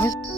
guys.